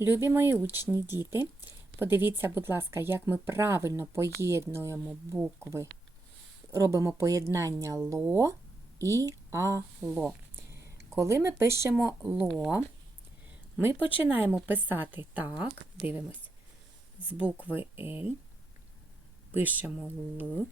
Любі мої учні, діти, подивіться, будь ласка, як ми правильно поєднуємо букви, робимо поєднання ло і ало. Коли ми пишемо ло, ми починаємо писати так, дивимось, з букви Л, пишемо Л.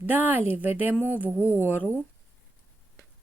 Далі ведемо вгору,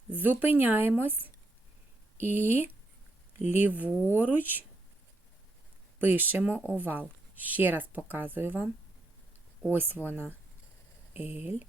зупиняємось і ліворуч пишемо овал. Ще раз показую вам. Ось вона L.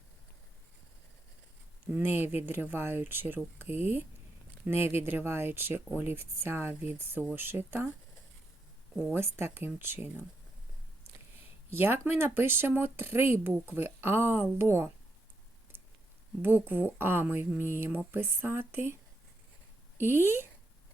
Не відриваючи руки, не відриваючи олівця від зошита. Ось таким чином. Як ми напишемо три букви Ало? Букву А ми вміємо писати. І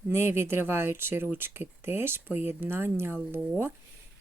не відриваючи ручки, теж поєднання ло,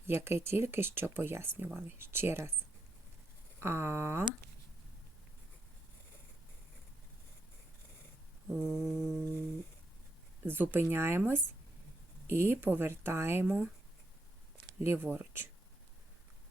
яке тільки що пояснювали. Ще раз. А. Зупиняємось і повертаємо ліворуч.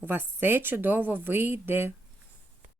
У вас все чудово вийде.